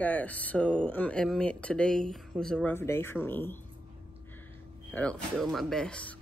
guys so i'm admit today was a rough day for me i don't feel my best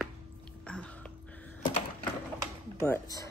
ah. but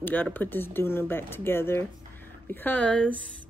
we gotta put this Doona back together because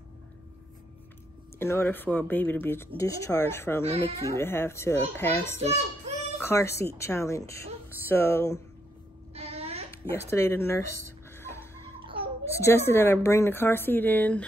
in order for a baby to be discharged from the NICU, you have to pass this car seat challenge. So yesterday the nurse suggested that I bring the car seat in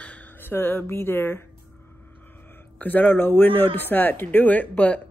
so it'll be there. Cause I don't know when they'll decide to do it, but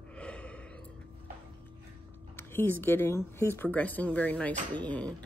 he's getting, he's progressing very nicely and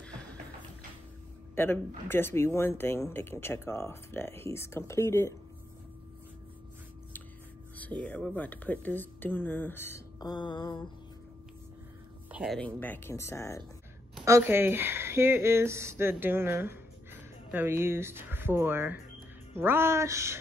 that'll just be one thing they can check off that he's completed. So yeah, we're about to put this Doona's um, padding back inside. Okay, here is the Doona that we used for Rosh.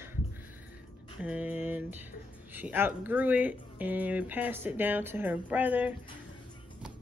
And she outgrew it and we passed it down to her brother.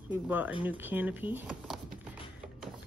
We bought a new canopy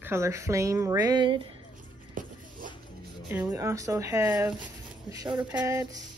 color Flame Red. And we also have the shoulder pads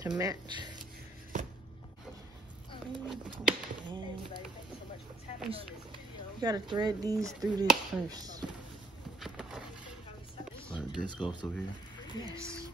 to match. You gotta thread these through this first. Like this goes through here? Yes.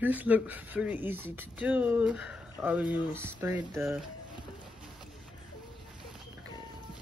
This looks pretty easy to do. All we do is the okay.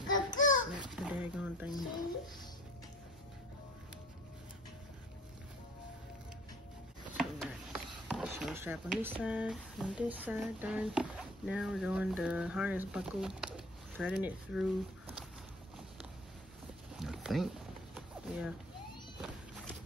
Snap the daggone thing. So shoulder strap on this side, on this side, done. Now we're doing the harness buckle, threading it through. I think. Yeah.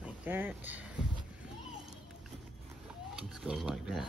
Like that. Goes like that,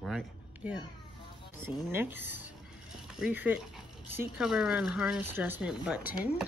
right? Yeah. See, next, refit seat cover around harness adjustment button.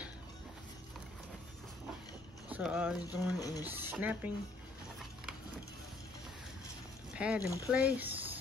So all he's doing is snapping pad in place.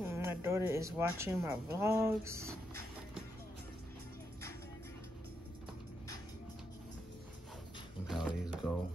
My daughter is watching my vlogs. Look how these go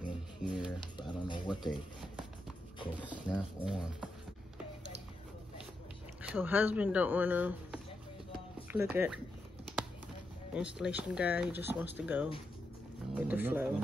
in here, but I don't know what they go snap on. So husband don't want to look at installation guy. He just wants to go oh, with the flow.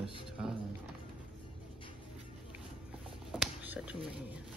Such a man.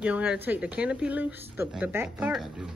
You don't have to take the canopy loose, the, think, the back I part? I do.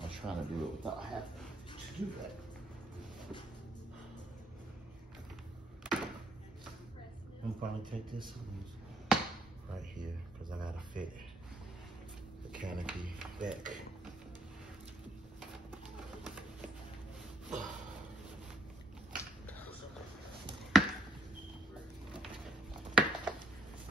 I was trying to do it without having to do that. I'm probably take this loose right here because I gotta fit the canopy back.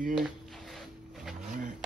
Here. All right.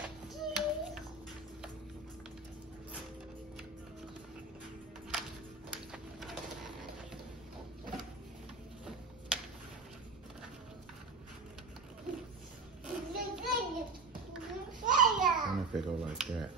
If it go like that,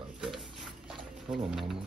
like that. Hold on, mama.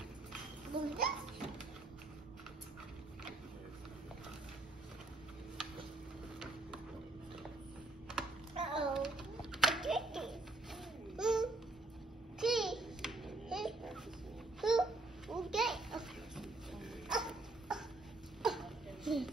Then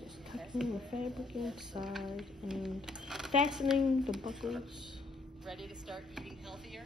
just tucking the fabric inside and fastening the buckles. Ready to start eating healthier?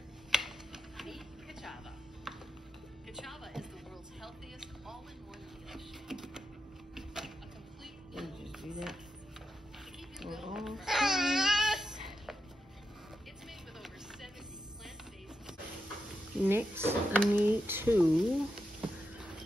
Next, I need to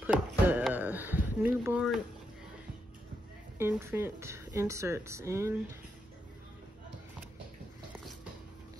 put the newborn infant inserts in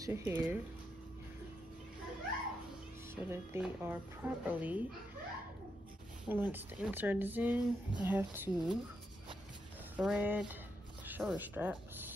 to here so that they are properly. Once the insert is in, I have to thread the shoulder straps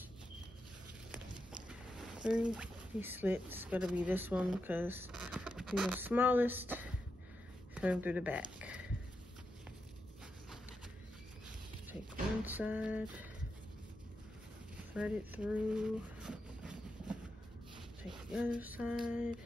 through these slits. Gotta be this one because the smallest. Thread through the back. Take one side, thread it through. Take the other side,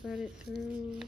thread it through.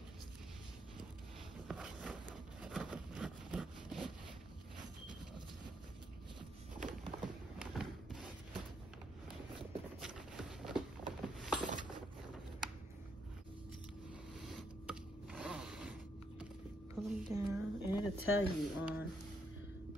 Pull them down, and it'll tell you on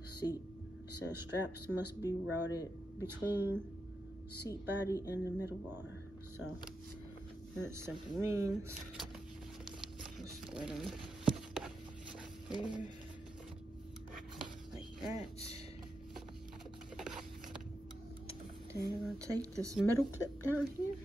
the seat. It says straps must be routed between seat body and the middle bar. So that simply means just put them here like that. Then you're gonna take this metal clip down here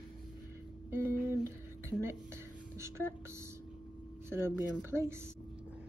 and connect the straps so they'll be in place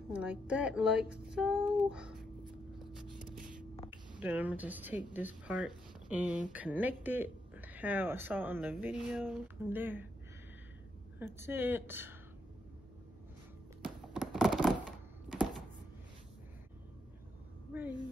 like that, like so. Then I'm gonna just take this part and connect it how I saw on the video. There, that's it. Ready.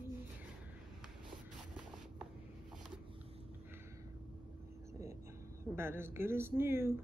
About as good as new.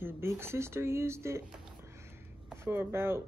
His big sister used it for about,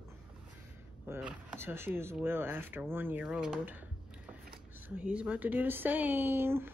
well, until she was well after one year old. So he's about to do the same.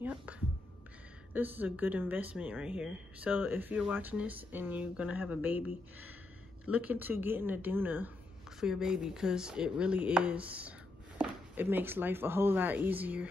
Yep. This is a good investment right here. So if you're watching this and you're gonna have a baby, look into getting a Doona for your baby because it really is, it makes life a whole lot easier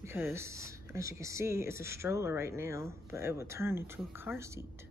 because as you can see, it's a stroller right now, but it will turn into a car seat.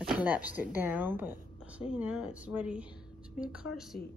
I collapsed it down, but see now it's ready to be a car seat.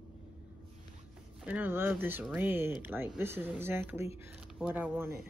And I love this red. Like this is exactly what I wanted.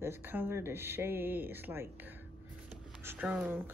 This color, this shade, it's like strong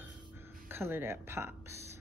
color that pops.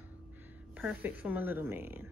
Perfect for my little man.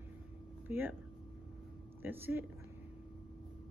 But yep, that's it.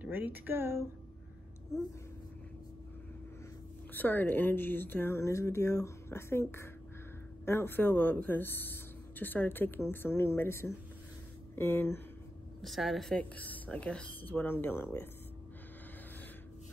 Ready to go. Sorry the energy is down in this video. I think I don't feel well because just started taking some new medicine and the side effects, I guess, is what I'm dealing with.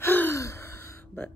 but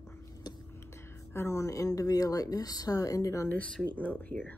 I don't want to end the video like this. I'll end it on this sweet note here.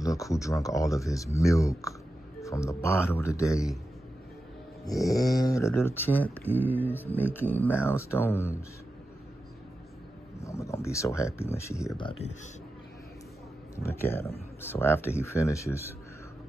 Look who drunk all of his milk from the bottle today. Yeah, the little champ is making milestones. Mama gonna be so happy when she hear about this. Look at him. So after he finishes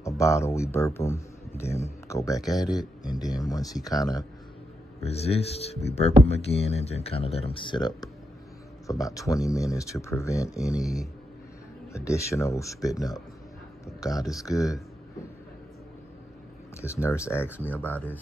a bottle, we burp him, then go back at it. And then once he kind of resists, we burp him again and then kind of let him sit up for about 20 minutes to prevent any additional spitting up. But God is good. His nurse asked me about his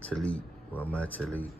talit, well, my talit,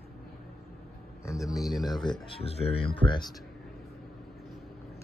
and the meaning of it. She was very impressed.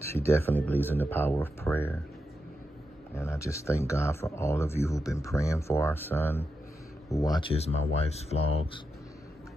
She definitely believes in the power of prayer. And I just thank God for all of you who've been praying for our son, who watches my wife's vlogs.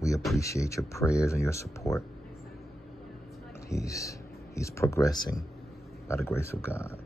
We appreciate your prayers and your support. He's, he's progressing by the grace of God.